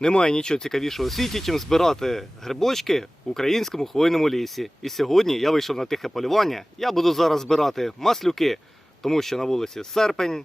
Немає нічого цікавішого у світі, чим збирати грибочки в українському хвойному лісі. І сьогодні я вийшов на тихе полювання. Я буду зараз збирати маслюки, тому що на вулиці серпень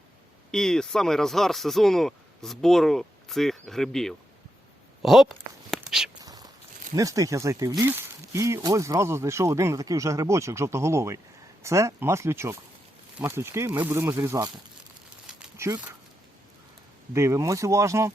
і саме розгар сезону збору цих грибів. Гоп! Не встиг я зайти в ліс, і ось зразу знайшов один такий вже грибочок жовтоголовий. Це маслючок. Маслючки ми будемо зрізати. Чик. Дивимось уважно.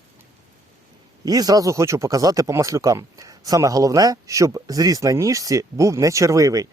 І зразу хочу показати по маслюкам. Саме головне, щоб зріз на ніжці був не червивий.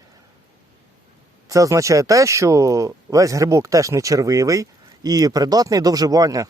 Це означає те, що весь грибок теж не червивий і придатний до вживання.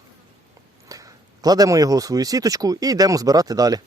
Кладемо його у свою сіточку і йдемо збирати далі.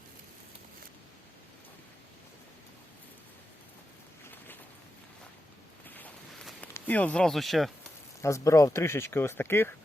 І от зразу ще назбирав трішечки ось таких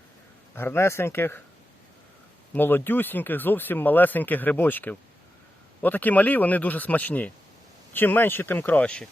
гарнесеньких, молодюсіньких, зовсім малесеньких грибочків. Отакі малі, вони дуже смачні. Чим менші, тим краще.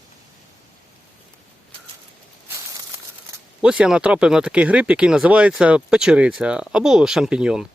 Ось я натрапив на такий гриб, який називається печериця або шампіньйон.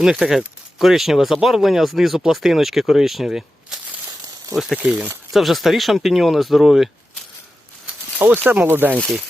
У них таке коричневе забарвлення, знизу пластиночки коричневі. Ось такий він. Це вже старі шампіньйони здорові. А ось це молоденький.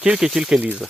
Тільки-тільки лізе.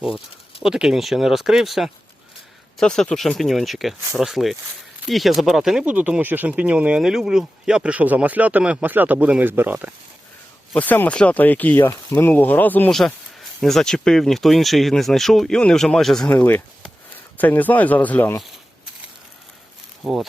От. Отакий він ще не розкрився. Це все тут шампіньончики росли. Їх я забирати не буду, тому що шампіньони я не люблю. Я прийшов за маслятами, маслята будемо і збирати. Ось це маслята, які я минулого разу може не зачепив, ніхто інший їх не знайшов, і вони вже майже згнили. Цей не знаю, зараз гляну. От.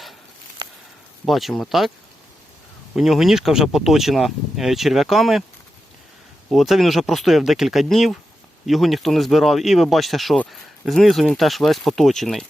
Бачимо так. У нього ніжка вже поточена е, черв'яками. Оце він вже простояв декілька днів, його ніхто не збирав. І ви бачите, що знизу він теж весь поточений.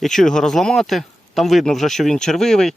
Якщо його розламати, там видно вже, що він червивий,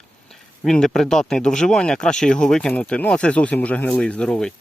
він непридатний до вживання, краще його викинути. Ну, а цей зовсім уже гнилий, здоровий.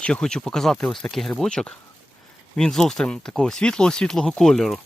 Ще хочу показати ось такий грибочок. Він зовсім такого світлого-світлого кольору.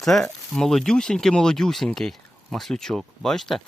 Це молодюсінький-молодюсінький маслючок. Бачите?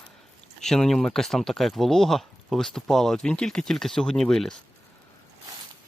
Ще на ньому якась там така як волога повиступала. От він тільки-тільки сьогодні виліз.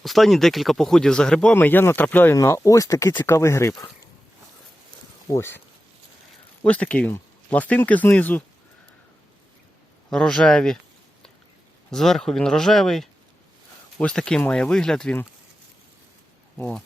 Останні декілька походів за грибами я натрапляю на ось такий цікавий гриб. Ось. Ось такий він. Пластинки знизу рожеві. Зверху він рожевий. Ось такий має вигляд він. О.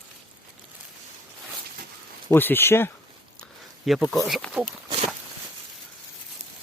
Ось іще. Я покажу. Оп.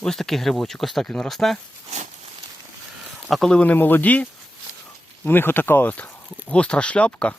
Ось такий грибочок, ось так він росте. А коли вони молоді, в них отака от гостра шляпка.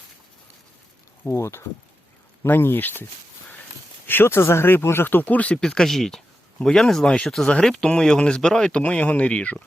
От, на ніжці. Що це за гриб? Може хто в курсі, підкажіть. Бо я не знаю, що це за гриб, тому я його не збираю, тому я його не ріжу.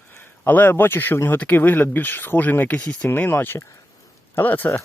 Але я бачу, що в нього такий вигляд більш схожий на якийсь істімний, наче. Але це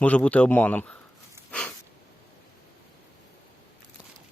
може бути обманом.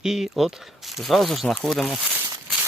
І от зразу ж знаходимо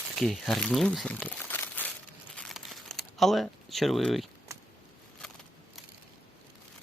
такий гарнюсенький, але червивий.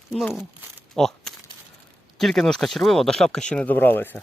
Ну, о! Тільки ножка червива, до шляпки ще не добралися.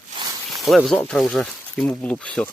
Але завтра вже йому було б все.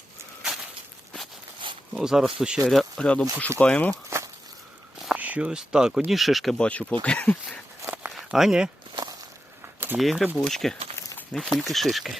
Ну, зараз тут ще ря- рядом пошукаємо. Щось так, одні шишки бачу поки. А ні. Є і грибочки. Не тільки шишки.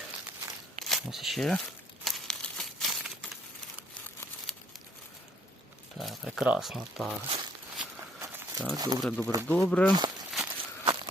Ось ще. Так, прекрасно, так. Так, добре, добре, добре.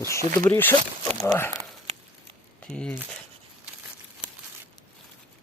Ось ще добріше. Опа. Так.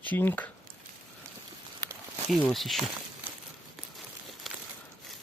Чіньк. І ось іще.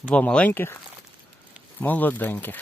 Два маленьких, молоденьких.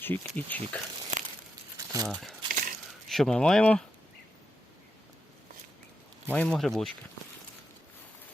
Чік і чік. Так. Що ми маємо? Маємо грибочки.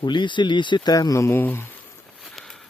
У лісі, лісі темному,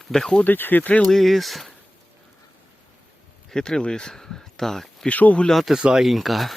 де ходить хитрий лис. Хитрий лис. Так, пішов гуляти заїнька.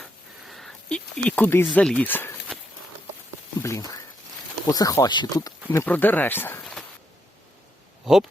І, і кудись заліз. Блін. Оце хащі, тут не продерешся. Гоп.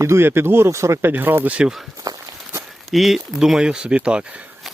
Іду я під гору в 45 градусів. І думаю собі так.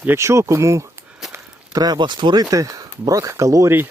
Якщо кому треба створити брак калорій,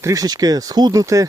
трішечки схуднути,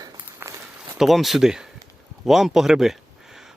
то вам сюди. Вам по гриби.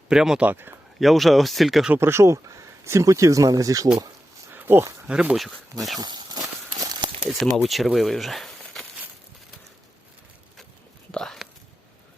Прямо так. Я вже ось тільки що прийшов, сім потів з мене зійшло. О, грибочок знайшов. Це, мабуть, червивий вже. Да.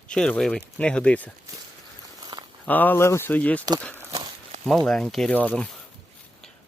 Червивий, не годиться. Але ось є тут маленький рядом.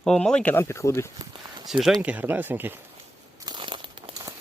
О, маленький нам підходить. Свіженький, гарнесенький.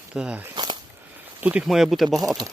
Так. Тут їх має бути багато.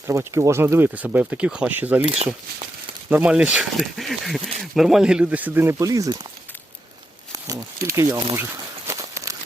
Треба тільки уважно дивитися, бо я в такі хащі заліз, що нормальні, сюди, нормальні люди сюди не полізуть. О, тільки я можу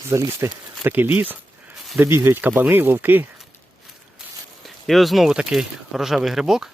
залізти в такий ліс, де бігають кабани, вовки. І ось знову такий рожевий грибок,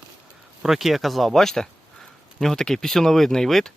про який я казав, бачите? У нього такий пісюновидний вид.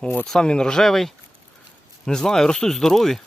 От, сам він рожевий. Не знаю, ростуть здорові.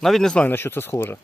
Навіть не знаю на що це схоже.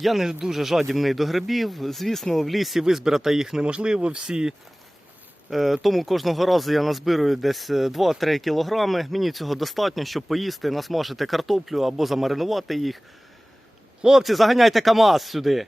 Я не дуже жадібний до грибів. Звісно, в лісі визбирати їх неможливо всі. Е, Тому кожного разу я назбирую десь е, 2-3 кілограми. Мені цього достатньо, щоб поїсти, насмажити картоплю або замаринувати їх. Хлопці, заганяйте КАМАЗ сюди.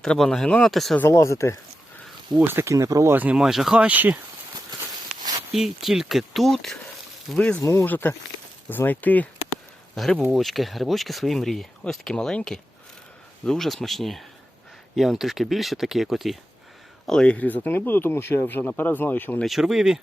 Треба нагинатися, залазити у ось такі непролазні майже хащі. І тільки тут ви зможете знайти грибочки. Грибочки своєї мрії. Ось такі маленькі, дуже смачні. Є вони трішки більші, такі, як оті. Але їх різати не буду, тому що я вже наперед знаю, що вони червиві.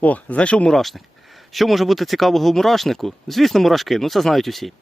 О, знайшов мурашник. Що може бути цікавого у мурашнику? Звісно, мурашки, ну це знають усі.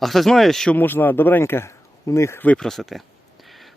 А хто знає, що можна добренько у них випросити?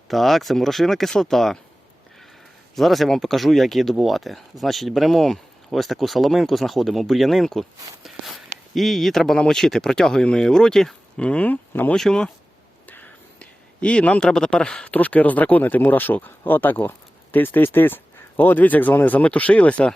Так, це мурашина кислота. Зараз я вам покажу, як її добувати. Значить, беремо ось таку соломинку, знаходимо бур'янинку. І її треба намочити. Протягуємо її в роті, намочуємо. І нам треба тепер трошки роздраконити мурашок. Отак о. Тись, тись, тись. О, дивіться, як вони заметушилися.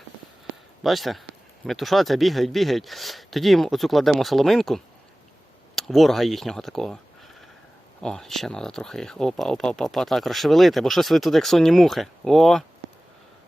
Бачите? Метушаться, бігають, бігають. Тоді їм оцю кладемо соломинку, ворога їхнього такого. О, ще треба трохи їх. Опа, опа, опа, опа, так, розшевелити, бо щось ви тут як сонні мухи. О!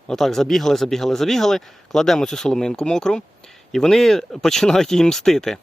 Отак, забігали, забігали, забігали. Кладемо цю соломинку мокру. І вони починають її мстити.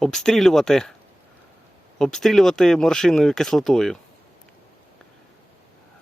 Обстрілювати, обстрілювати моршиною кислотою.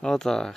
Отак.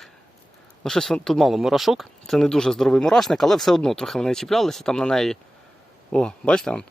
Ну, щось вон- тут мало мурашок. Це не дуже здоровий мурашник, але все одно трохи вони чіплялися там на неї. О, бачите? он?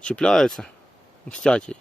Чіпляються, мстять їй.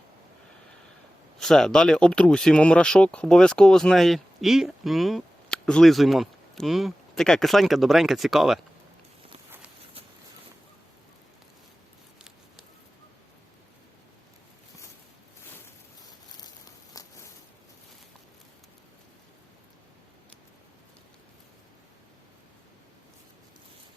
Все, далі обтрусюємо мурашок обов'язково з неї і м, злизуємо. М, таке кисленьке, добреньке, цікаве.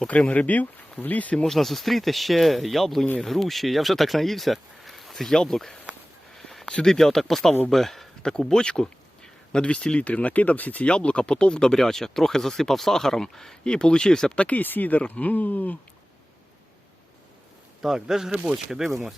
Окрім грибів, в лісі можна зустріти ще яблуні, груші. Я вже так наївся цих яблук. Сюди б я отак поставив би таку бочку на 200 літрів, накидав всі ці яблука, потовк добряче, трохи засипав сахаром і получився б такий сідер. м Так, де ж грибочки? Дивимось.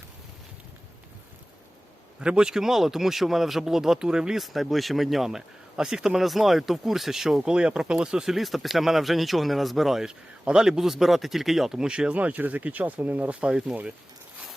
Грибочків мало, тому що в мене вже було два тури в ліс найближчими днями. А всі, хто мене знають, то в курсі, що коли я пропилососю ліс, то після мене вже нічого не назбираєш. А далі буду збирати тільки я, тому що я знаю, через який час вони наростають нові.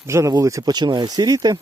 Вже на вулиці починає сіріти.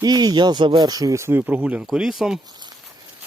І я завершую свою прогулянку лісом.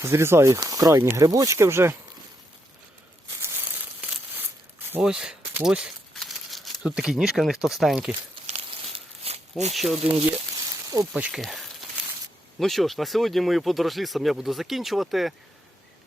Зрізаю крайні грибочки вже. Ось, ось. Тут такі ніжки в них товстенькі. Ось ще один є. Опачки. Ну що ж, на сьогодні мою подорож лісом я буду закінчувати.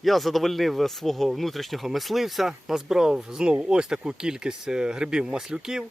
Я задовольнив свого внутрішнього мисливця, назбирав знову ось таку кількість е, грибів-маслюків.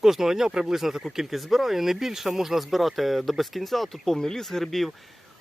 Кожного дня приблизно таку кількість збираю, не більше, можна збирати до безкінця, тут повний ліс грибів.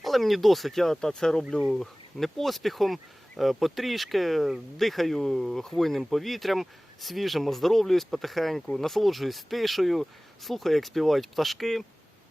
Але мені досить, я та це роблю не поспіхом, е, потрішки, дихаю хвойним повітрям, свіжим, оздоровлююсь потихеньку, насолоджуюсь тишею, слухаю, як співають пташки.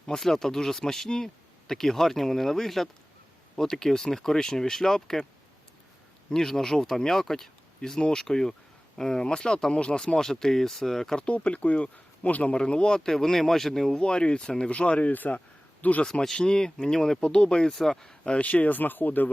Маслята дуже смачні, такі гарні вони на вигляд. Ось такі ось у них коричневі шляпки, ніжно-жовта м'якоть із ножкою. Е, Маслята можна смажити з е, картопелькою, можна маринувати, вони майже не уварюються, не вжарюються. Дуже смачні, мені вони подобаються. Е, Ще я знаходив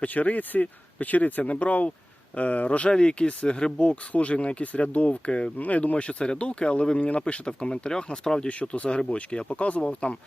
печериці, печериця не брав. Рожеві якийсь грибок, схожий на якісь рядовки. Ну, я думаю, що це рядовки, але ви мені напишете в коментарях, насправді, що то за грибочки. Я показував там.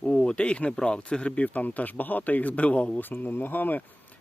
От, я їх не брав. Цих грибів там теж багато, я їх збивав в основному ногами.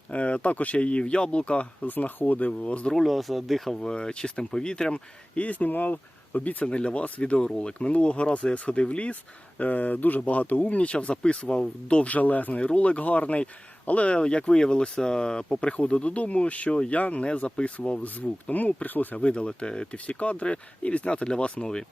Е, Також я їв яблука, знаходив, оздоровлювався, дихав е, чистим повітрям і знімав обіцяний для вас відеоролик. Минулого разу я сходив в ліс, е, дуже багато умнічав, записував довжелезний ролик гарний. Але як виявилося по приходу додому, що я не записував звук, тому прийшлося видалити ті всі кадри і відзняти для вас нові.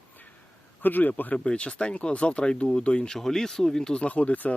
Ходжу я по гриби частенько. Завтра йду до іншого лісу. Він тут знаходиться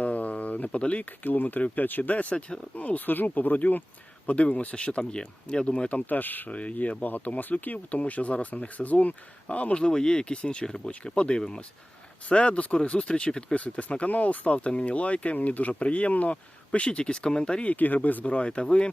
неподалік, кілометрів 5 чи 10. Ну, схожу, побродю, подивимося, що там є. Я думаю, там теж є багато маслюків, тому що зараз на них сезон, а можливо є якісь інші грибочки. Подивимось. Все, до скорих зустрічей. Підписуйтесь на канал, ставте мені лайки, мені дуже приємно. Пишіть якісь коментарі, які гриби збираєте ви.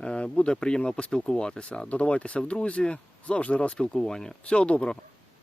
Е, Буде приємно поспілкуватися. Додавайтеся в друзі, завжди рад спілкування. Всього доброго!